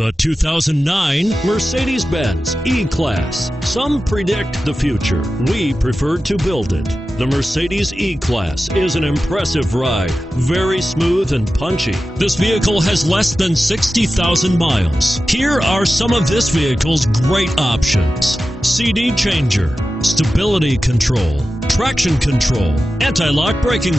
The 2009 Mercedes Benz E Class. Some predict the future. We prefer to build it. The Mercedes E Class is an impressive ride, very smooth and punchy. This vehicle has less than 60,000 miles. Here are some of this vehicle's great options CD changer, stability control, traction control, anti lock braking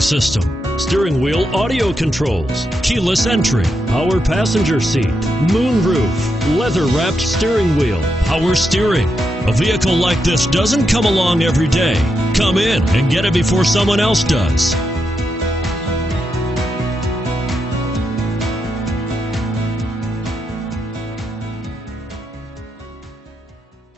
system steering wheel audio controls, keyless entry, power passenger seat, moonroof, leather wrapped steering wheel, power steering. A vehicle like this doesn't come along every day. Come in and get it before someone else does.